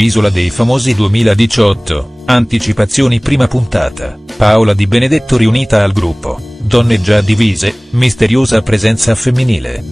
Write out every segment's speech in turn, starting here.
Isola dei Famosi 2018, anticipazioni prima puntata, Paola Di Benedetto riunita al gruppo, donne già divise, misteriosa presenza femminile.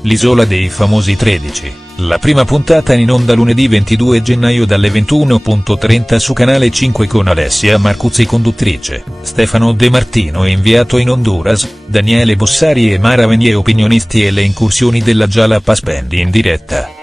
L'Isola dei Famosi 13, la prima puntata in onda lunedì 22 gennaio dalle 21.30 su Canale 5 con Alessia Marcuzzi conduttrice, Stefano De Martino inviato in Honduras, Daniele Bossari e Mara Venier opinionisti e le incursioni della Gialla Paspendi in diretta.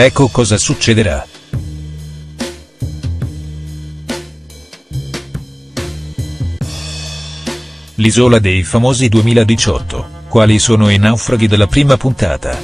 Ecco cosa succederà. L'isola dei famosi 2018, quali sono i naufraghi della prima puntata?.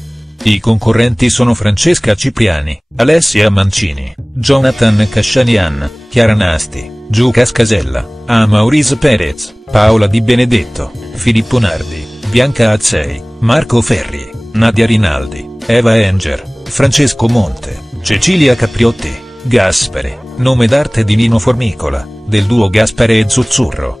I concorrenti sono Francesca Cipriani, Alessia Mancini, Jonathan Cascianian, Chiara Nasti, Giucas Casella, Amauris Perez, Paola Di Benedetto, Filippo Nardi, Bianca Azzei, Marco Ferri, Nadia Rinaldi, Eva Enger, Francesco Monte, Cecilia Capriotti, Gaspere, nome d'arte di Nino Formicola, del duo Gaspare e Zuzzurro,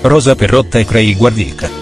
Rosa Perrotta e Craig Guardica.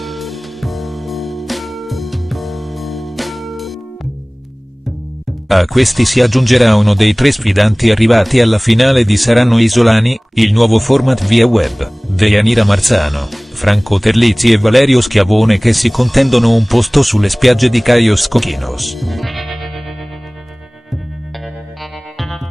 A questi si aggiungerà uno dei tre sfidanti arrivati alla finale di Saranno Isolani, il nuovo format via web, Deianira Marzano, Franco Terlizzi e Valerio Schiavone che si contendono un posto sulle spiagge di Caios Coquinos.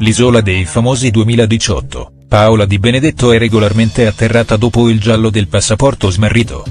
L'isola dei famosi 2018, Paola Di Benedetto è regolarmente atterrata dopo il giallo del passaporto smarrito.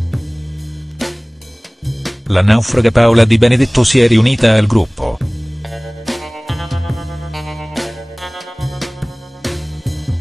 La naufraga Paola Di Benedetto si è riunita al gruppo.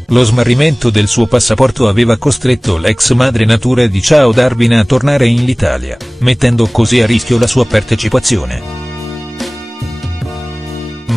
Lo smarrimento del suo passaporto aveva costretto l'ex madre natura di Ciao Darwin a tornare in l'Italia, mettendo così a rischio la sua partecipazione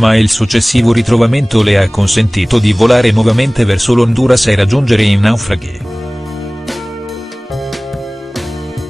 ma il successivo ritrovamento le ha consentito di volare nuovamente verso l'Honduras e raggiungere i naufraghi.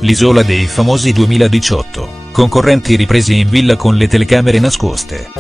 L'isola dei famosi 2018, concorrenti ripresi in villa con le telecamere nascoste.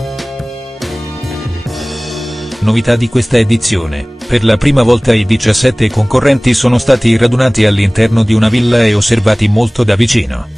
Novità di questa edizione, per la prima volta i 17 concorrenti sono stati radunati all'interno di una villa e osservati molto da vicino.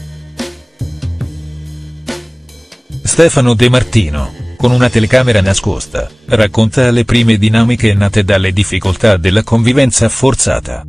Stefano De Martino, con una telecamera nascosta, racconta le prime dinamiche nate dalle difficoltà della convivenza forzata.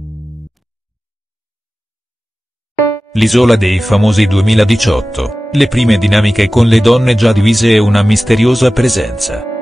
L'isola dei famosi 2018, le prime dinamiche con le donne già divise e una misteriosa presenza.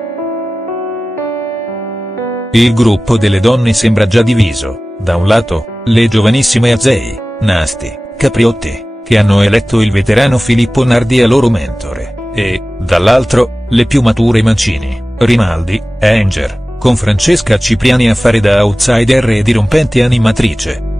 Il gruppo delle donne sembra già diviso, da un lato, le giovanissime Azei, Nasti, Capriotti, che hanno eletto il veterano Filippo Nardi a loro mentore, e, dall'altro, le più mature Mancini, Rinaldi, Enger, con Francesca Cipriani a fare da outsider e dirompente animatrice.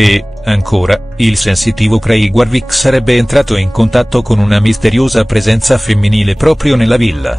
E, ancora, il sensitivo Craig Warwick sarebbe entrato in contatto con una misteriosa presenza femminile proprio nella villa.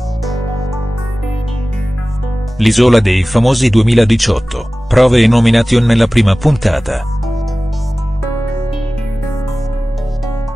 L'isola dei famosi 2018, prove e nomination nella prima puntata.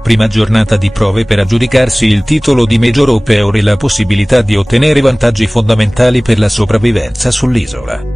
prima giornata di prove per aggiudicarsi il titolo di Major Opeor e la possibilità di ottenere vantaggi fondamentali per la sopravvivenza sull'isola.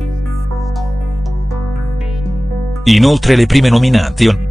Inoltre le prime nomination.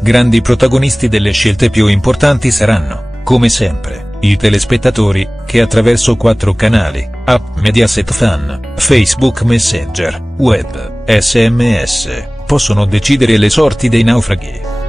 Grandi protagonisti delle scelte più importanti saranno, come sempre, i telespettatori, che attraverso quattro canali, app Mediaset Fan, Facebook Messenger, web, sms, possono decidere le sorti dei naufraghi.